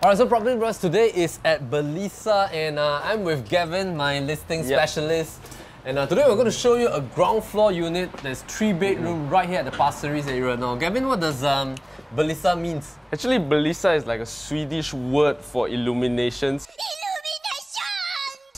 Alright, so Property Bros today is at Belysa and uh, I'm with Gavin, my listing Yep. specialist. And uh, today we're going to show you a ground floor unit. There's three bedroom right here at the Pasir Ris area. Now, Gavin, what does um, Belysa means? Actually, Belysa is like a Swedish word for illuminations.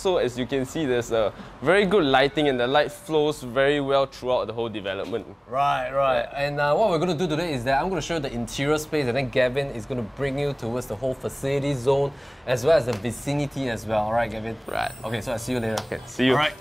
So as you can see, there's a very good lighting and the light flows very well throughout the whole development. Right, right. And uh, what we're going to do today is that I'm going to show you the interior space and then Gavin is going to bring you towards the whole facility zone as well as the vicinity as well. Alright, Gavin? Right. Okay, so I'll see you later. Okay, see you. Alright.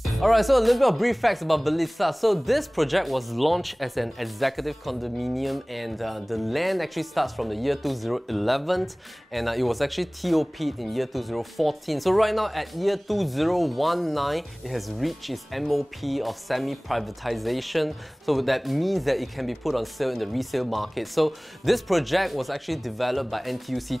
Alright, so a little bit of brief facts about Belysa. So this project was launched as an executive condominium and uh, the land actually starts from the year 2011 and uh, it was actually TOP'd in year 2014. So right now at year 2019, it has reached its MOP of semi-privatization. So that means that it can be put on sale in the resale market. So this project was actually developed by NTUC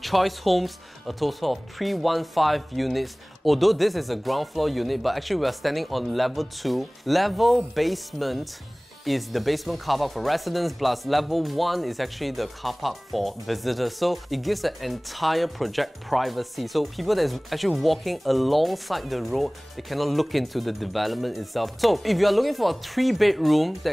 Choice Homes, a total of 315 units Although this is a ground floor unit, but actually we are standing on level 2. Level basement is the basement car park for residents plus level 1 is actually the car park for visitors. So it gives the entire project privacy. So people that is actually walking alongside the road, they cannot look into the development itself. So if you are looking for a 3 bedroom that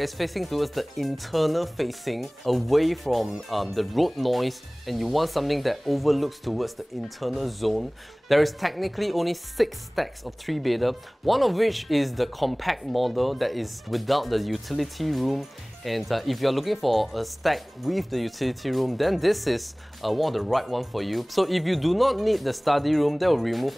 is facing towards the internal facing away from um, the road noise and you want something that overlooks towards the internal zone, there is technically only six stacks of three bedder, one of which is the compact model that is without the utility room. And uh, if you're looking for a stack with the utility room, then this is uh, one of the right one for you. So if you do not need the study room, that will remove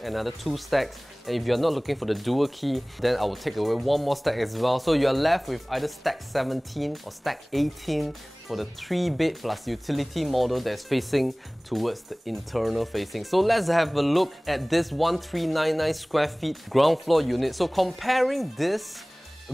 another two stacks. And if you're not looking for the dual key, then I will take away one more stack as well. So you're left with either stack 17 or stack 18 for the 3 bed plus utility model that's facing towards the internal facing. So let's have a look at this 1399 square feet ground floor unit. So comparing this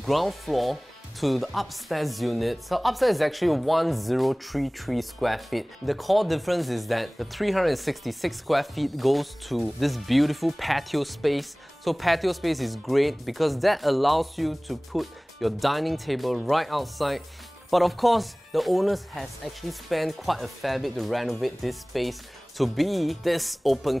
ground floor to the upstairs unit. So upstairs is actually 1033 square feet. The core difference is that the 366 square feet goes to this beautiful patio space. So patio space is great because that allows you to put your dining table right outside but of course, the owners has actually spent quite a fair bit to renovate this space to be this open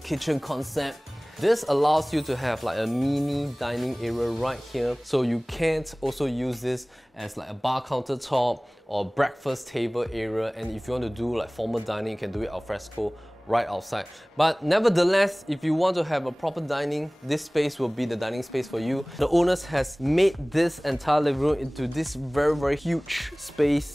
kitchen concept. This allows you to have like a mini dining area right here. So you can't also use this as like a bar countertop or breakfast table area. And if you want to do like formal dining, you can do it al fresco right outside. But nevertheless, if you want to have a proper dining, this space will be the dining space for you. The owners has made this entire living room into this very, very huge space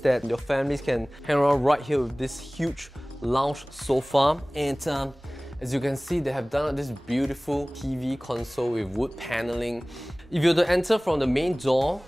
that your families can hang around right here with this huge lounge sofa. And um, as you can see, they have done this beautiful TV console with wood paneling. If you were to enter from the main door,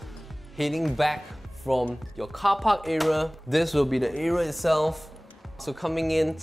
heading back from your car park area, this will be the area itself. So coming in,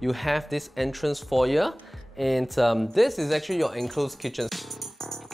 you have this entrance foyer and um, this is actually your enclosed kitchen.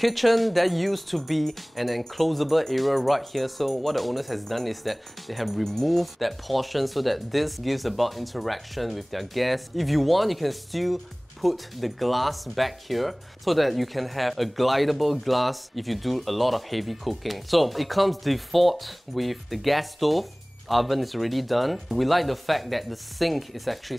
Kitchen that used to be an enclosable area right here so what the owners has done is that they have removed that portion so that this gives about interaction with their guests. If you want you can still put the glass back here so that you can have a glidable glass if you do a lot of heavy cooking. So it comes default with the gas stove oven is already done. We like the fact that the sink is actually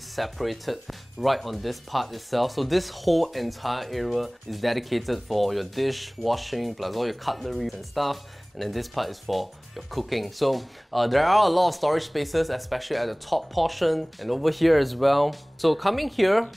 separated right on this part itself. So this whole entire area is dedicated for your dish washing plus all your cutlery and stuff. And then this part is for your cooking. So uh, there are a lot of storage spaces, especially at the top portion and over here as well. So coming here,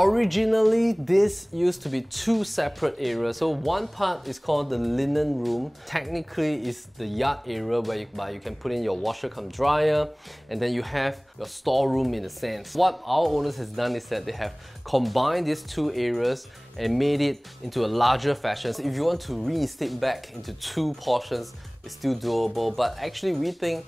Originally, this used to be two separate areas. So one part is called the linen room. Technically, it's the yard area where you, where you can put in your washer come dryer, and then you have your storeroom in a sense. What our owners has done is that they have combined these two areas and made it into a larger fashion. So if you want to reinstate back into two portions, it's still doable, but actually we think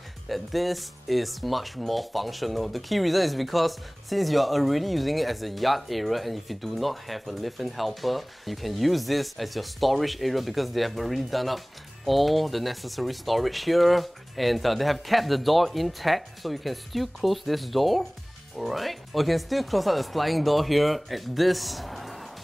that this is much more functional. The key reason is because since you're already using it as a yard area and if you do not have a live-in helper, you can use this as your storage area because they have already done up all the necessary storage here. And uh, they have kept the door intact so you can still close this door. Alright. Or you can still close out the sliding door here at this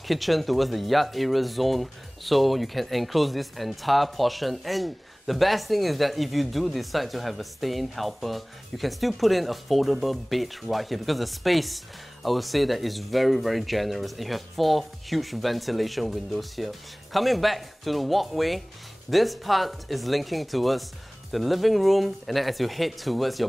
kitchen towards the yard area zone. So you can enclose this entire portion and The best thing is that if you do decide to have a stay-in helper, you can still put in a foldable bed right here because the space I would say that is very, very generous. And you have four huge ventilation windows here. Coming back to the walkway, this part is linking towards the living room and then as you head towards your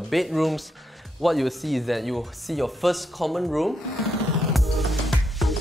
bedrooms, what you'll see is that you'll see your first common room.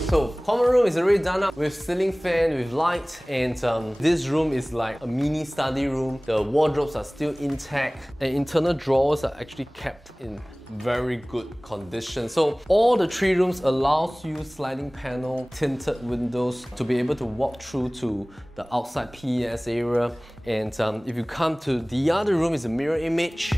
So common room is already done up with ceiling fan, with light, and um, this room is like a mini study room. The wardrobes are still intact, and internal drawers are actually kept in very good condition. So all the three rooms allows you sliding panel tinted windows to be able to walk through to the outside PES area. And um, if you come to the other room, is a mirror image.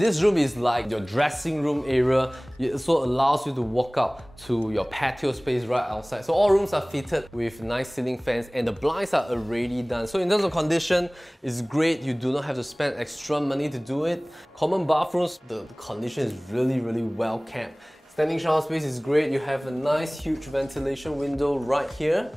This room is like your dressing room area. It also allows you to walk up to your patio space right outside. So all rooms are fitted with nice ceiling fans and the blinds are already done. So in terms of condition, it's great. You do not have to spend extra money to do it. Common bathrooms, the condition is really, really well kept. Standing shower space is great. You have a nice huge ventilation window right here.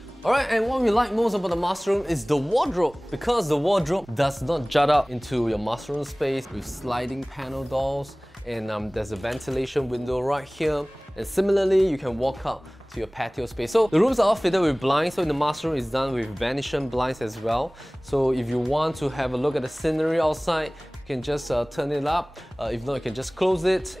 Alright, and what we like most about the master room is the wardrobe because the wardrobe does not jut out into your master room space with sliding panel doors and um, there's a ventilation window right here and similarly you can walk out to your patio space. So the rooms are all fitted with blinds so in the master room is done with Venetian blinds as well. So if you want to have a look at the scenery outside you can just uh, turn it up. Uh, if not, you can just close it.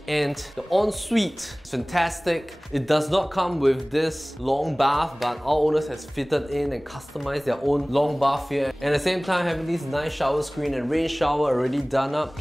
And the ensuite is fantastic. It does not come with this long bath, but all owners has fitted in and customized their own long bath here. And at the same time, having this nice shower screen and rain shower already done up.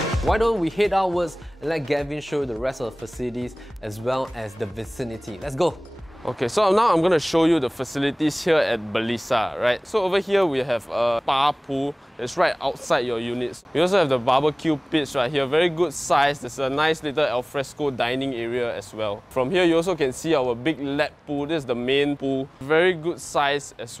Why don't we head outwards and let Gavin show you the rest of the facilities as well as the vicinity. Let's go! Okay, so now I'm going to show you the facilities here at Belysa, right? So over here we have a bar pool that's right outside your units. We also have the barbecue pits right here, very good size. There's a nice little alfresco dining area as well. From here you also can see our big lap pool. This is the main pool. Very good size as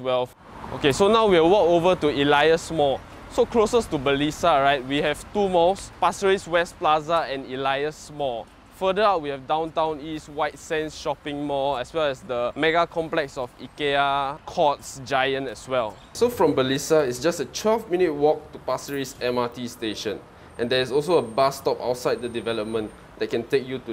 well. Okay, so now we'll walk over to Elias Mall. So closest to Belysa, right, we have two malls, Pasir Ris West Plaza and Elias Mall. Further out, we have Downtown East White Sands Shopping Mall, as well as the mega complex of IKEA, Courts, Giant as well. So from Belysa, it's just a 12 minute walk to Pasir Ris MRT station. And there is also a bus stop outside the development that can take you to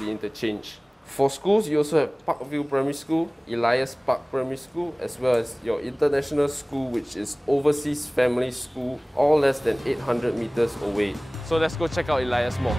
the interchange. For schools, you also have Parkview Primary School, Elias Park Primary School, as well as your international school, which is Overseas Family School, all less than 800 meters away. So let's go check out Elias Mall.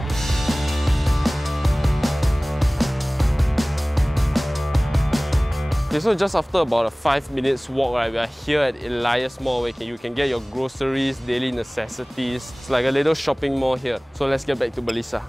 Okay, so just after about a five minutes walk, right, we are here at Elias Mall where you can get your groceries, daily necessities. It's like a little shopping mall here. So let's get back to Belysa.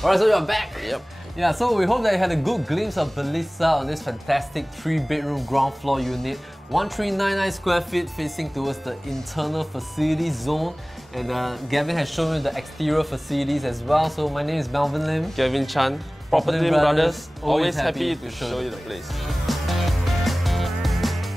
Alright, so you're back. Yep. Yeah, so we hope that you had a good glimpse of Belysa on this fantastic three-bedroom ground floor unit. 1399 square feet facing towards the internal facilities zone. And uh, Gavin has shown you the exterior facilities as well. So my name is Melvin Lim. Gavin Chan, Property Brothers, always happy to show you the place.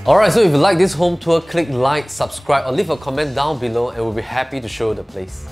Alright, so if you like this home tour, click like, subscribe or leave a comment down below and we'll be happy to show you the place.